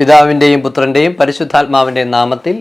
പിതാവിന്റെയും പുത്രന്റെയും പരിശുദ്ധാത്മാവിന്റെയും നാമത്തിൽ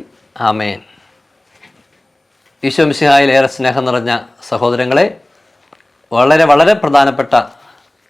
ആമേൻ. ഈശോ മിശിഹായിൽ ഏറെ സ്നേഹം നിറഞ്ഞ സഹോദരങ്ങളെ വളരെ വളരെ പ്രധാനപ്പെട്ട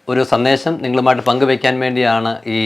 ഒരു സന്ദേശം നിങ്ങളുമായിട്ട് പങ്കുവയ്ക്കാൻ വേണ്ടിയാണ് ഈ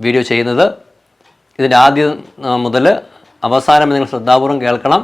വീഡിയോ ചെയ്യുന്നത്. ഇതിന്റെ ആദ്യം മുതൽ അവസാനം നിങ്ങൾ ശ്രദ്ധാപൂർവം കേൾക്കണം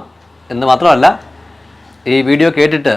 എന്ന് മാത്രമല്ല ഈ വീഡിയോ കേട്ടിട്ട്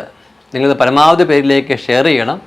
നിങ്ങളിത് പരമാവധി പേരിലേക്ക് ഷെയർ ചെയ്യണം.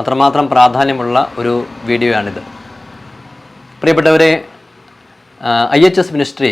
അത്രമാത്രം പ്രാധാന്യമുള്ള ഒരു വീഡിയോ ആണിത് പ്രിയപ്പെട്ടവരെ I H S ministry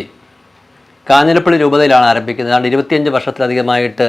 Kanjirappally രൂപതയിലാണ് ആരംഭിക്കുന്നത്. ഏതാണ്ട് ഇരുപത്തിയഞ്ച് വർഷത്തിലധികമായിട്ട്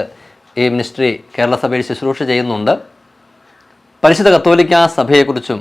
ഈ മിനിസ്ട്രി കേരള സഭയിൽ ശുശ്രൂഷ ചെയ്യുന്നുണ്ട്. പരിശുദ്ധ കത്തോലിക്ക സഭയെക്കുറിച്ചും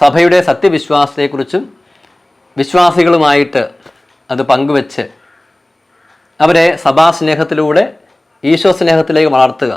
സഭയുടെ സത്യവിശ്വാസത്തെക്കുറിച്ചും വിശ്വാസികളുമായിട്ട് അത് പങ്കുവെച്ച് അവരെ സഭാസ്നേഹത്തിലൂടെ ഈശോ സ്നേഹത്തിലേക്ക് വളർത്തുക.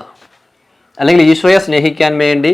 അല്ലെങ്കിൽ ഈശോയെ സ്നേഹിക്കാൻ വേണ്ടി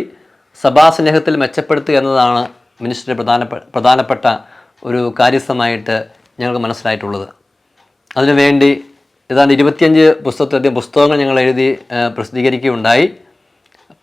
സഭാസ്നേഹത്തിൽ മെച്ചപ്പെടുത്തുക എന്നതാണ് മിനിസ്ട്രി പ്രധാനപ്പെട്ട പ്രധാനപ്പെട്ട ഒരു കാര്യസ്ഥമായിട്ട് ഞങ്ങൾക്ക് മനസ്സിലായിട്ടുള്ളത്. അതിനുവേണ്ടി ഏതാണ്ട് ഇരുപത്തിയഞ്ച് പുസ്തകത്തിലധികം പുസ്തകങ്ങൾ ഞങ്ങൾ എഴുതി പ്രസിദ്ധീകരിക്കുകയുണ്ടായി.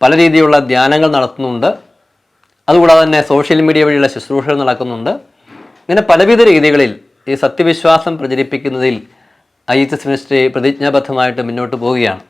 പല രീതിയിലുള്ള ധ്യാനങ്ങൾ നടത്തുന്നുണ്ട്. അതുകൂടാതെ തന്നെ സോഷ്യൽ മീഡിയ വഴിയുള്ള ശുശ്രൂഷകൾ നടക്കുന്നുണ്ട്. ഇങ്ങനെ പലവിധ രീതികളിൽ ഈ സത്യവിശ്വാസം പ്രചരിപ്പിക്കുന്നതിൽ ഐ എസ് മിനിസ്ട്രി പ്രതിജ്ഞാബദ്ധമായിട്ട് മുന്നോട്ട് പോവുകയാണ്.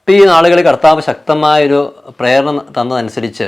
ഇപ്പോൾ ഈ നാളുകളിൽ കർത്താവ് ശക്തമായൊരു പ്രേരണ തന്നതനുസരിച്ച്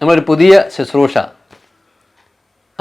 നമ്മളൊരു പുതിയ ശുശ്രൂഷ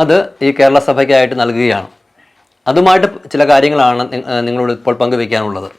അത് ഈ കേരള സഭയ്ക്കായിട്ട് നൽകുകയാണ്. അതുമായിട്ട് ചില കാര്യങ്ങളാണ് നിങ്ങളോട് ഇപ്പോൾ പങ്കുവയ്ക്കാനുള്ളത്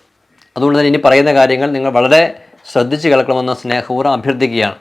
അതുകൊണ്ട് തന്നെ ഇനി പറയുന്ന കാര്യങ്ങൾ നിങ്ങൾ വളരെ ശ്രദ്ധിച്ച് കേൾക്കണമെന്ന് സ്നേഹപൂർവം അഭ്യർത്ഥിക്കുകയാണ്.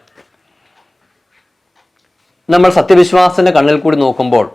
നമ്മൾ സത്യവിശ്വാസത്തിന്റെ കണ്ണിൽ കൂടി നോക്കുമ്പോൾ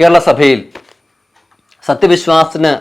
കേരള സഭയിൽ സത്യവിശ്വാസത്തിന്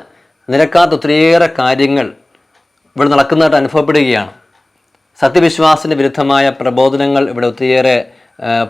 നിരക്കാത്ത ഒത്തിരിയേറെ കാര്യങ്ങൾ ഇവിടെ നടക്കുന്നതായിട്ട് അനുഭവപ്പെടുകയാണ്. സത്യവിശ്വാസത്തിന് വിരുദ്ധമായ പ്രബോധനങ്ങൾ ഇവിടെ ഒത്തിരിയേറെ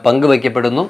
പങ്കുവയ്ക്കപ്പെടുന്നു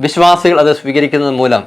വിശ്വാസികൾ അത് സ്വീകരിക്കുന്നത് മൂലം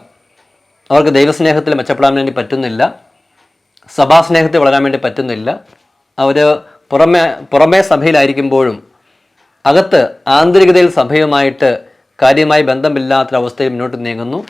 അവർക്ക് ദൈവസ്നേഹത്തിൽ മെച്ചപ്പെടാൻ വേണ്ടി പറ്റുന്നില്ല സഭാസ്നേഹത്തിൽ വളരാൻ വേണ്ടി പറ്റുന്നില്ല. അവർ പുറമെ പുറമേ സഭയിലായിരിക്കുമ്പോഴും അകത്ത് ആന്തരികതയിൽ സഭയുമായിട്ട് കാര്യമായി ബന്ധമില്ലാത്തൊരവസ്ഥയിൽ മുന്നോട്ട് നീങ്ങുന്നു.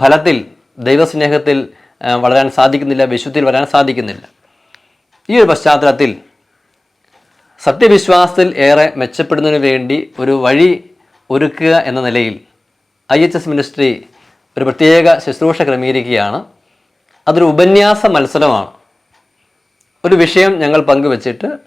ഫലത്തിൽ ദൈവസ്നേഹത്തിൽ വളരാൻ സാധിക്കുന്നില്ല വിശുദ്ധിയിൽ വരാൻ സാധിക്കുന്നില്ല. ഈ ഒരു പശ്ചാത്തലത്തിൽ സത്യവിശ്വാസത്തിൽ ഏറെ മെച്ചപ്പെടുന്നതിന് വേണ്ടി ഒരു വഴി ഒരുക്കുക എന്ന നിലയിൽ ഐ എച്ച് എസ് മിനിസ്ട്രി ഒരു പ്രത്യേക ശുശ്രൂഷ ക്രമീകരിക്കുകയാണ്. അതൊരു ഉപന്യാസ മത്സരമാണ്. ഒരു വിഷയം ഞങ്ങൾ പങ്കുവച്ചിട്ട്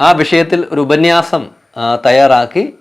ആ വിഷയത്തിൽ ഒരു ഉപന്യാസം തയ്യാറാക്കി.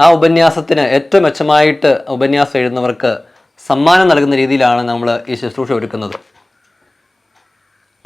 ആ ഉപന്യാസത്തിന് ഏറ്റവും മെച്ചമായിട്ട് ഉപന്യാസം എഴുതുന്നവർക്ക് സമ്മാനം നൽകുന്ന രീതിയിലാണ് നമ്മൾ ഈ ശുശ്രൂഷ ഒരുക്കുന്നത്.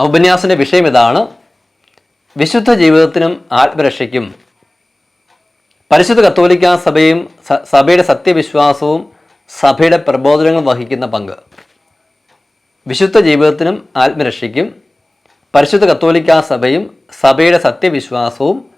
ആ ഉപന്യാസത്തിന്റെ വിഷയം ഇതാണ്. വിശുദ്ധ ജീവിതത്തിനും ആത്മരക്ഷയ്ക്കും പരിശുദ്ധ കത്തോലിക്ക സഭയും സഭയുടെ സത്യവിശ്വാസവും സഭയുടെ പ്രബോധനങ്ങൾ വഹിക്കുന്ന പങ്ക്. വിശുദ്ധ ജീവിതത്തിനും ആത്മരക്ഷയ്ക്കും പരിശുദ്ധ കത്തോലിക്ക സഭയും സഭയുടെ സത്യവിശ്വാസവും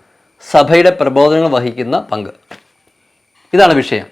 സഭയുടെ പ്രബോധനങ്ങൾ വഹിക്കുന്ന പങ്ക്. ഇതാണ് വിഷയം.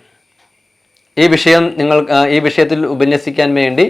ഈ വിഷയം നിങ്ങൾ ഈ വിഷയത്തിൽ ഉപന്യസിക്കാൻ വേണ്ടി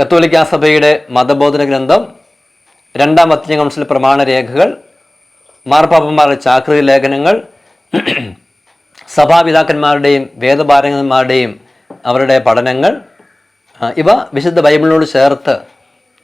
കത്തോലിക്ക സഭയുടെ മതബോധന ഗ്രന്ഥം രണ്ടാം വത്തിയ കൗൺസിൽ പ്രമാണരേഖകൾ മാർപ്പാപ്പന്മാരുടെ ചാക്രിക ലേഖനങ്ങൾ സഭാപിതാക്കന്മാരുടെയും വേദപാരകന്മാരുടെയും അവരുടെ പഠനങ്ങൾ ഇവ വിശുദ്ധ ബൈബിളിനോട് ചേർത്ത്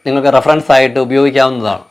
നിങ്ങൾക്ക് റെഫറൻസ് ആയിട്ട് ഉപയോഗിക്കാവുന്നതാണ്.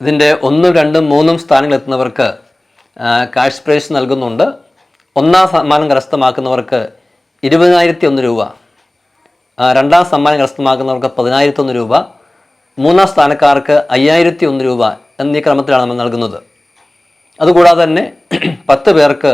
ഇതിന്റെ ഒന്നും രണ്ടും മൂന്നും സ്ഥാനങ്ങൾ എത്തുന്നവർക്ക് കാഷ് പ്രൈസ് നൽകുന്നുണ്ട്. ഒന്നാം സമ്മാനം കരസ്ഥമാക്കുന്നവർക്ക് ഇരുപതിനായിരത്തി ഒന്ന് രൂപ രണ്ടാം സമ്മാനം കരസ്ഥമാക്കുന്നവർക്ക് പതിനായിരത്തി ഒന്ന് രൂപ. മൂന്നാം സ്ഥാനക്കാർക്ക് അയ്യായിരത്തി ഒന്ന് രൂപ എന്നീ ക്രമത്തിലാണ് നമ്മൾ നൽകുന്നത്. അതുകൂടാതെ തന്നെ പത്ത് പേർക്ക്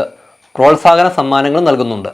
പ്രോത്സാഹന സമ്മാനങ്ങളും നൽകുന്നുണ്ട്.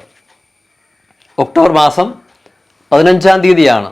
ഒക്ടോബർ മാസം പതിനഞ്ചാം തീയതിയാണ്.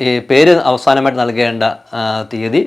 ഈ പേര് അവസാനമായിട്ട് നൽകേണ്ട തീയതി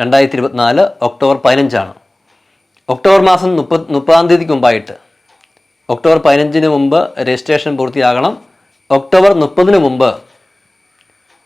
രണ്ടായിരത്തി ഇരുപത്തിനാല് ഒക്ടോബർ പതിനഞ്ചാണ്. ഒക്ടോബർ മാസം മുപ്പത് മുപ്പതാം തീയതിക്ക് മുമ്പായിട്ട് ഒക്ടോബർ പതിനഞ്ചിന് മുമ്പ് രജിസ്ട്രേഷൻ പൂർത്തിയാകണം. ഒക്ടോബർ മുപ്പതിന് മുമ്പ്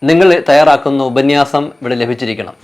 നിങ്ങൾ തയ്യാറാക്കുന്ന ഉപന്യാസം ഇവിടെ ലഭിച്ചിരിക്കണം.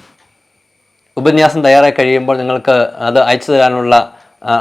ഉപന്യാസം തയ്യാറായി കഴിയുമ്പോൾ നിങ്ങൾക്ക് അത് അയച്ചു തരാനുള്ള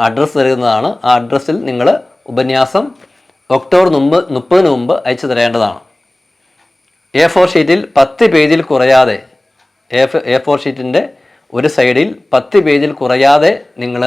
അഡ്രസ്സ് തരുന്നതാണ് ആ അഡ്രസ്സിൽ നിങ്ങൾ ഉപന്യാസം ഒക്ടോബർ മുമ്പ് മുപ്പതിന് മുമ്പ് അയച്ചു തരേണ്ടതാണ്. എ ഫോർ ഷീറ്റിൽ പത്ത് പേജിൽ കുറയാതെ എ എ ഫോർ ഷീറ്റിന്റെ ഒരു സൈഡിൽ പത്ത് പേജിൽ കുറയാതെ നിങ്ങൾ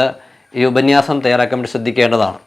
ഈ ഉപന്യാസം തയ്യാറാക്കാൻ വേണ്ടി ശ്രദ്ധിക്കേണ്ടതാണ്.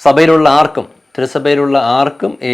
സഭയിലുള്ള ആർക്കും തിരുസഭയിലുള്ള ആർക്കും ഈ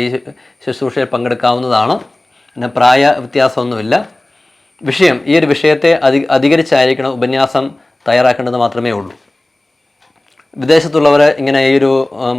ശുശ്രൂഷയിൽ പങ്കെടുക്കാവുന്നതാണ്. പിന്നെ പ്രായ വ്യത്യാസമൊന്നുമില്ല. വിഷയം ഈ ഒരു വിഷയത്തെ അധി അധികരിച്ചായിരിക്കണം ഉപന്യാസം തയ്യാറാക്കേണ്ടത് മാത്രമേ ഉള്ളൂ. വിദേശത്തുള്ളവർ ഇങ്ങനെ ഈ ഒരു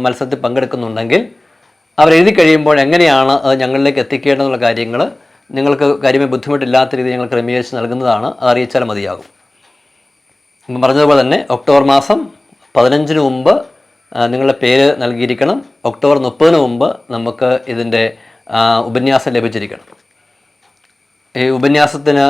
മത്സരത്തിൽ പങ്കെടുക്കുന്നുണ്ടെങ്കിൽ അവരെഴുതി കഴിയുമ്പോൾ എങ്ങനെയാണ് അത് ഞങ്ങളിലേക്ക് എത്തിക്കേണ്ടതെന്നുള്ള കാര്യങ്ങൾ നിങ്ങൾക്ക് കാര്യമായി ബുദ്ധിമുട്ടില്ലാത്ത രീതിയിൽ ഞങ്ങൾ ക്രമീകരിച്ച് നൽകുന്നതാണ് അത് അറിയിച്ചാൽ മതിയാകും. പറഞ്ഞതുപോലെ തന്നെ ഒക്ടോബർ മാസം പതിനഞ്ചിന് മുമ്പ് നിങ്ങളുടെ പേര് നൽകിയിരിക്കണം. ഒക്ടോബർ മുപ്പതിന് മുമ്പ് നമുക്ക് ഇതിന്റെ ഉപന്യാസം ലഭിച്ചിരിക്കണം. ഈ ഉപന്യാസത്തിന്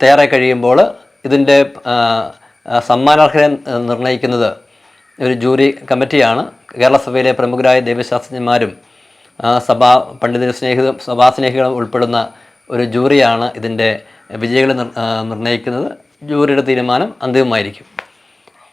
തയ്യാറായി കഴിയുമ്പോൾ ഇതിന്റെ സമ്മാനാർഹരെ നിർണയിക്കുന്നത് ഒരു ജൂറി കമ്മിറ്റിയാണ്. കേരള സഭയിലെ പ്രമുഖരായ ദൈവശാസ്ത്രജ്ഞന്മാരും സഭാ പണ്ഡിത സ്നേഹിത സഭാസ്നേഹികളും ഉൾപ്പെടുന്ന ഒരു ജൂറിയാണ് ഇതിന്റെ വിജയികളെ നിർ- നിർണയിക്കുന്നത് ജൂറിയുടെ തീരുമാനം അന്തിമമായിരിക്കും.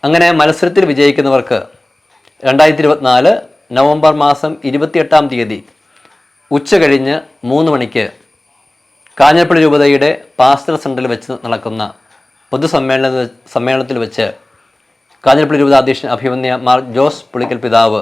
അങ്ങനെ മത്സരത്തിൽ വിജയിക്കുന്നവർക്ക് രണ്ടായിരത്തി ഇരുപത്തിനാല് നവംബർ മാസം ഇരുപത്തിയെട്ടാം തീയതി ഉച്ച കഴിഞ്ഞ് മൂന്ന് മണിക്ക് കാഞ്ഞിരപ്പള്ളി രൂപതയുടെ പാസ്റ്റർ സെന്ററിൽ വെച്ച് നടക്കുന്ന പൊതുസമ്മേളന സമ്മേളനത്തിൽ വെച്ച് കാഞ്ഞിരപ്പള്ളി രൂപത അധ്യക്ഷൻ അഭിമന്യ മാർ ജോസ് പുളിക്കൽ പിതാവ്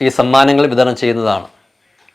ഈ സമ്മാനങ്ങൾ വിതരണം ചെയ്യുന്നതാണ്.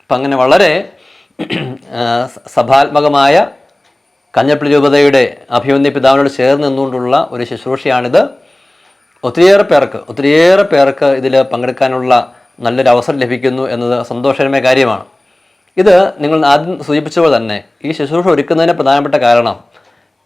അപ്പം അങ്ങനെ വളരെ സഭാത്മകമായ കാഞ്ഞിരപ്പള്ളി രൂപതയുടെ അഭിമന്യ പിതാവിനോട് ചേർന്ന് നിന്നുകൊണ്ടുള്ള ഒരു ശുശ്രൂഷയാണിത്. ഒത്തിരിയേറെ പേർക്ക് ഒത്തിരിയേറെ പേർക്ക് ഇതിൽ പങ്കെടുക്കാനുള്ള നല്ലൊരു അവസരം ലഭിക്കുന്നു എന്നത് സന്തോഷകരമായ കാര്യമാണ്. ഇത് നിങ്ങൾ ആദ്യം പോലെ തന്നെ ഈ ശുശ്രൂഷ ഒരുക്കുന്നതിന് പ്രധാനപ്പെട്ട കാരണം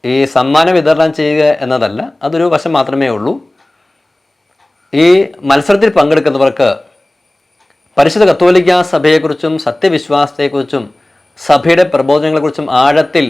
ഈ സമ്മാനം വിതരണം ചെയ്യുക എന്നതല്ല അതൊരു വശം മാത്രമേ ഉള്ളൂ. ഈ മത്സരത്തിൽ പങ്കെടുക്കുന്നവർക്ക് പരിശുദ്ധ കത്തോലിക്ക സഭയെക്കുറിച്ചും സത്യവിശ്വാസത്തെക്കുറിച്ചും സഭയുടെ പ്രബോധനങ്ങളെക്കുറിച്ചും ആഴത്തിൽ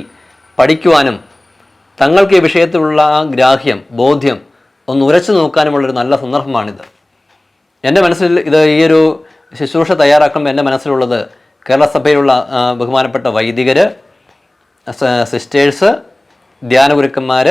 പഠിക്കുവാനും തങ്ങൾക്ക് ഈ വിഷയത്തിലുള്ള ആ ഗ്രാഹ്യം ബോധ്യം ഒന്ന് ഉരച്ചു നോക്കാനുമുള്ളൊരു നല്ല സന്ദർഭമാണിത്. എന്റെ മനസ്സിൽ ഇത് ഈ ഒരു ശുശ്രൂഷ തയ്യാറാക്കുമ്പോൾ എന്റെ മനസ്സിലുള്ളത് കേരള സഭയിലുള്ള ബഹുമാനപ്പെട്ട വൈദികർ സിസ്റ്റേഴ്സ് ധ്യാനഗുരുക്കന്മാർ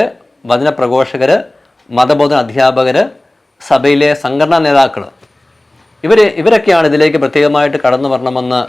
വചന പ്രഘോഷകർ മതബോധന അധ്യാപകർ സഭയിലെ സംഘടനാ നേതാക്കൾ ഇവർ ഇവരൊക്കെയാണ് ഇതിലേക്ക് പ്രത്യേകമായിട്ട് കടന്നു വരണമെന്ന്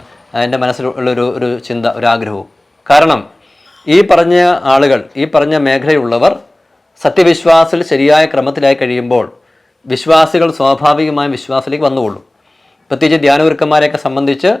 എന്റെ മനസ്സിലുള്ളൊരു ഒരു ചിന്ത ഒരു ആഗ്രഹവും. കാരണം ഈ പറഞ്ഞ ആളുകൾ ഈ പറഞ്ഞ മേഖലയിലുള്ളവർ സത്യവിശ്വാസത്തിൽ ശരിയായ ക്രമത്തിലായി കഴിയുമ്പോൾ വിശ്വാസികൾ സ്വാഭാവികമായും വിശ്വാസത്തിലേക്ക് വന്നുകൊള്ളും. പ്രത്യേകിച്ച് ധ്യാനഗുരുക്കന്മാരെയൊക്കെ സംബന്ധിച്ച്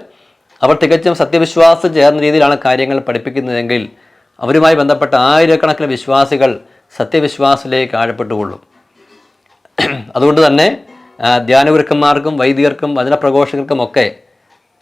അവർ തികച്ചും സത്യവിശ്വാസം ചേർന്ന രീതിയിലാണ് കാര്യങ്ങൾ പഠിപ്പിക്കുന്നതെങ്കിൽ അവരുമായി ബന്ധപ്പെട്ട ആയിരക്കണക്കിന് വിശ്വാസികൾ സത്യവിശ്വാസത്തിലേക്ക് ആഴപ്പെട്ടുകൊള്ളും. അതുകൊണ്ട് തന്നെ ധ്യാനഗുരുക്കന്മാർക്കും വൈദികർക്കും വചനപ്രഘോഷകർക്കും ഒക്കെ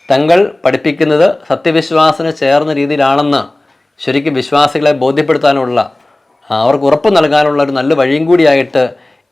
തങ്ങൾ പഠിപ്പിക്കുന്നത് സത്യവിശ്വാസത്തിന് ചേർന്ന രീതിയിലാണെന്ന് ശരിക്കും വിശ്വാസികളെ ബോധ്യപ്പെടുത്താനുള്ള അവർക്ക് ഉറപ്പ് നൽകാനുള്ള ഒരു നല്ല വഴിയും കൂടിയായിട്ട്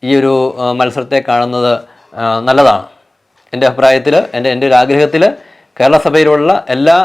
ഈ ഒരു മത്സരത്തെ കാണുന്നത് നല്ലതാണ്. എന്റെ അഭിപ്രായത്തിൽ എന്റെ എന്റെ ഒരു ആഗ്രഹത്തിൽ കേരള സഭയിലുള്ള എല്ലാ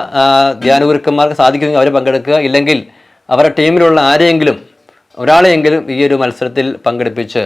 ധ്യാനഗുരുക്കന്മാർക്ക് സാധിക്കുമെങ്കിൽ അവർ പങ്കെടുക്കുക. ഇല്ലെങ്കിൽ അവരുടെ ടീമിലുള്ള ആരെയെങ്കിലും ഒരാളെയെങ്കിലും ഈ ഒരു മത്സരത്തിൽ പങ്കെടുപ്പിച്ച്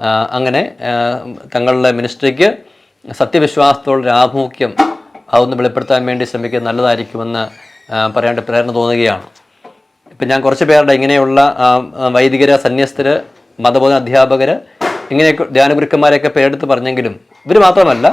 അങ്ങനെ തങ്ങളുടെ മിനിസ്ട്രിക്ക് സത്യവിശ്വാസത്തോടൊരു ആഭിമുഖ്യം അതൊന്ന് വെളിപ്പെടുത്താൻ വേണ്ടി ശ്രമിക്കുന്നത് നല്ലതായിരിക്കുമെന്ന് പറയാണ്ട് പ്രേരണ തോന്നുകയാണ്. ഇപ്പം ഞാൻ കുറച്ച് പേരുടെ ഇങ്ങനെയുള്ള വൈദികർ സന്യസ്തർ മതബോധന അധ്യാപകർ ഇങ്ങനെയൊക്കെ ധ്യാനഗുരുക്കന്മാരെയൊക്കെ പേരെടുത്ത് പറഞ്ഞെങ്കിലും ഇവർ മാത്രമല്ല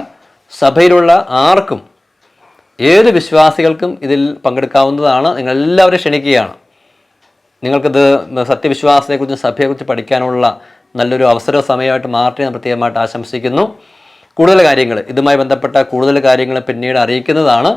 സഭയിലുള്ള ആർക്കും ഏത് വിശ്വാസികൾക്കും ഇതിൽ പങ്കെടുക്കാവുന്നതാണ്. നിങ്ങൾ ക്ഷണിക്കുകയാണ്. നിങ്ങൾക്കിത് സത്യവിശ്വാസത്തെക്കുറിച്ച് സഭയെക്കുറിച്ച് പഠിക്കാനുള്ള നല്ലൊരു അവസര സമയമായിട്ട് മാറട്ടെ ഞാൻ പ്രത്യേകമായിട്ട് ആശംസിക്കുന്നു. കൂടുതൽ കാര്യങ്ങൾ ഇതുമായി ബന്ധപ്പെട്ട കൂടുതൽ കാര്യങ്ങൾ പിന്നീട് അറിയിക്കുന്നതാണ്.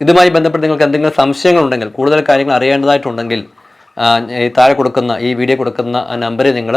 ഇതുമായി ബന്ധപ്പെട്ട് നിങ്ങൾക്ക് എന്തെങ്കിലും സംശയങ്ങളുണ്ടെങ്കിൽ കൂടുതൽ കാര്യങ്ങൾ അറിയേണ്ടതായിട്ടുണ്ടെങ്കിൽ ഈ താഴെ കൊടുക്കുന്ന ഈ വീഡിയോ കൊടുക്കുന്ന നമ്പറിൽ നിങ്ങൾ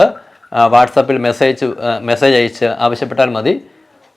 വാട്സാപ്പിൽ മെസ്സേജ് മെസ്സേജ് അയച്ച് ആവശ്യപ്പെട്ടാൽ മതി.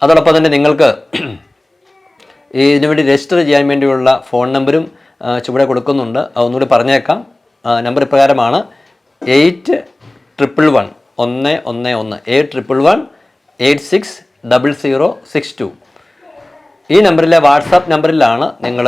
അതോടൊപ്പം തന്നെ നിങ്ങൾക്ക് ഇതിനു രജിസ്റ്റർ ചെയ്യാൻ വേണ്ടിയുള്ള ഫോൺ നമ്പരും ചുവടെ കൊടുക്കുന്നുണ്ട്. അതൊന്നുകൂടി പറഞ്ഞേക്കാം. നമ്പർ ഇപ്രകാരമാണ്. എയ്റ്റ് ട്രിപ്പിൾ വൺ ഒന്ന് ഒന്ന് ഒന്ന്. Eight triple one eight six double zero six two ഈ നമ്പറിലെ വാട്സാപ്പ് നമ്പറിലാണ് നിങ്ങൾ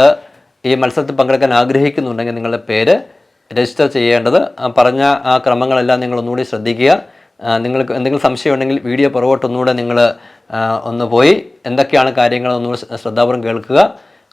ഈ മത്സരത്തിൽ പങ്കെടുക്കാൻ ആഗ്രഹിക്കുന്നുണ്ടെങ്കിൽ നിങ്ങളുടെ പേര് രജിസ്റ്റർ ചെയ്യേണ്ടത്. പറഞ്ഞ ആ ക്രമങ്ങളെല്ലാം നിങ്ങൾ ഒന്നുകൂടി ശ്രദ്ധിക്കുക. നിങ്ങൾക്ക് എന്തെങ്കിലും സംശയം ഉണ്ടെങ്കിൽ വീഡിയോ പുറകോട്ട് ഒന്നുകൂടെ നിങ്ങൾ ഒന്ന് പോയി. എന്തൊക്കെയാണ് കാര്യങ്ങൾ ഒന്നുകൂടി ശ്രദ്ധാപൂർവം കേൾക്കുക.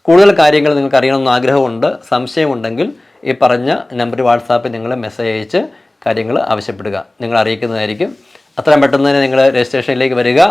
കൂടുതൽ കാര്യങ്ങൾ നിങ്ങൾക്ക് അറിയണമെന്ന് ആഗ്രഹമുണ്ട് സംശയമുണ്ടെങ്കിൽ ഈ പറഞ്ഞ നമ്പർ വാട്സാപ്പിൽ നിങ്ങൾ മെസ്സേജ് അയച്ച് കാര്യങ്ങൾ ആവശ്യപ്പെടുക. നിങ്ങൾ അറിയിക്കുന്നതായിരിക്കും. അത്രയും പെട്ടെന്ന് തന്നെ നിങ്ങൾ രജിസ്ട്രേഷനിലേക്ക് വരിക.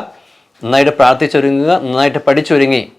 നന്നായിട്ട് പ്രാർത്ഥിച്ചൊരുങ്ങുക. നന്നായിട്ട് പഠിച്ചൊരുങ്ങി.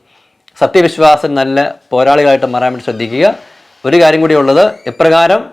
സത്യവിശ്വാസം നല്ല പോരാളികളായിട്ട് മാറാൻ വേണ്ടി ശ്രദ്ധിക്കുക. ഒരു കാര്യം കൂടി ഉള്ളത് ഇപ്രകാരം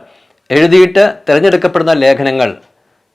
എഴുതിയിട്ട് തിരഞ്ഞെടുക്കപ്പെടുന്ന ലേഖനങ്ങൾ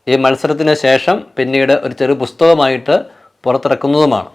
ഈ മത്സരത്തിന് ശേഷം പിന്നീട് ഒരു ചെറു പുസ്തകമായിട്ട് പുറത്തിറക്കുന്നതുമാണ്.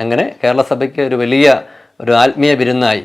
അങ്ങനെ കേരള സഭയ്ക്ക് ഒരു വലിയ ഒരു ആത്മീയ വിരുന്നായി.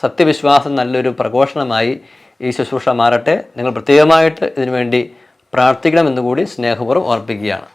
സത്യവിശ്വാസം നല്ലൊരു പ്രഘോഷണമായി ഈ ശുശ്രൂഷ മാറട്ടെ. നിങ്ങൾ പ്രത്യേകമായിട്ട് ഇതിനുവേണ്ടി പ്രാർത്ഥിക്കണമെന്ന് കൂടി സ്നേഹപൂർവം ഓർപ്പിക്കുകയാണ്.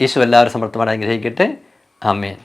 ഈശോ എല്ലാവരും സമർത്ഥമായി അനുഗ്രഹിക്കട്ടെ. അമ്മേൻ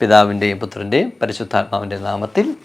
പിതാവിന്റെയും പുത്രന്റെയും പരിശുദ്ധാത്മാവിന്റെ നാമത്തിൽ